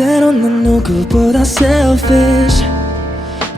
때론 난 누구보다 selfish.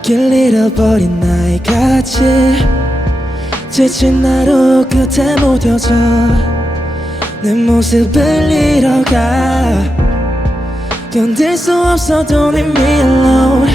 길 잃어버린 나의 가치. 지친 나로 끝에 무뎌져 내 모습을 잃어가. 견딜 수 없어도 leave me alone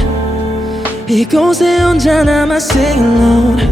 이곳에 혼자 남아 sing alone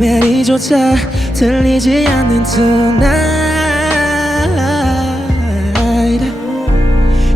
메리조차 들리지 않는 tonight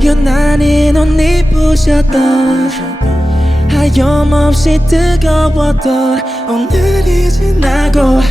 유난히 넌 이쁘셨던 하염없이 뜨거웠던 오늘이 지나고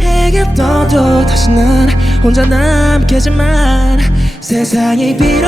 해가 떠도 다시 난 혼자 남겠지만 세상이 비록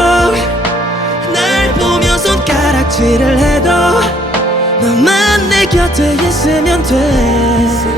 날 보며 손가락질을 해도 너만 내 곁에 있으면 돼.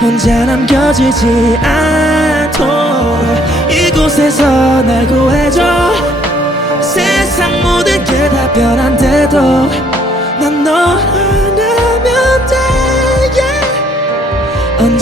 혼자 남겨지지 않도록 이곳에서 날 구해줘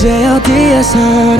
언제 어디에서라도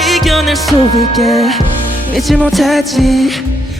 이겨낼 수 있게 믿지 못했지.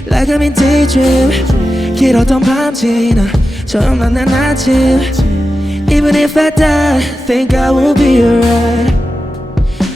Like I'm in daydream. 길었던 밤 지나 처음 만난 아침. Even if I die Think I will be alright.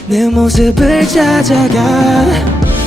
내 모습을 찾아가.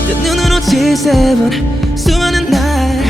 내 눈으로 지새운 수많은 날.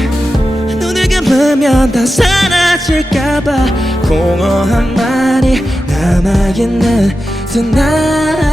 눈을 감으면 다 사라질까봐. 공허함만이 남아있는 tonight.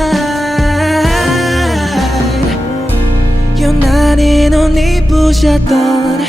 유난히 넌 이쁘셨던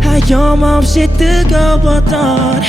하염없이 뜨거웠던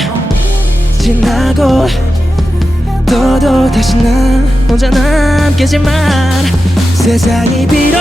지나고 떠도 다시 난 혼자 남겠지만 세상이 비록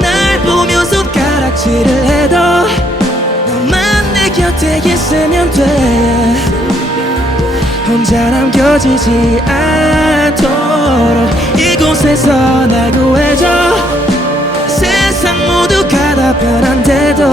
날 보며 손가락질을 해도 너만 내 곁에 있으면 돼 혼자 남겨지지 않도록 이곳에서 날 구해줘 세상 모두가 다 변한데도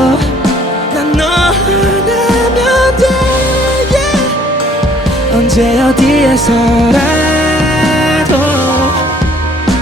난 너 하나면 돼 yeah. 언제 어디에서라도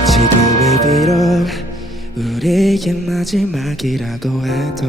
지금이 비록 우리의 마지막이라고 해도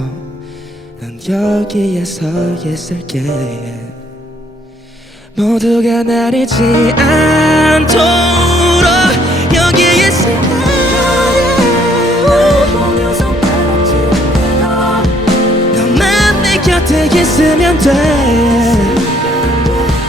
난 여기에 서 있을게 모두가 날 잊지 않도록 여기에 있을게 너만 내 곁에 있으면 돼.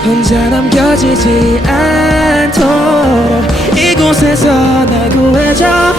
혼자 남겨지지 않도록 이곳에서 날 구해줘.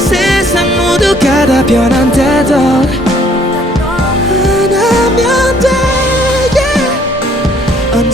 세상 모두가 다 변한데도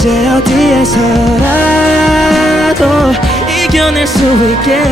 언제 어디에서라도 이겨낼 수 있게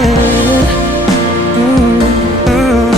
음, 음,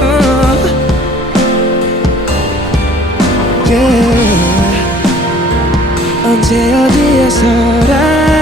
음. 언제 어디에서라도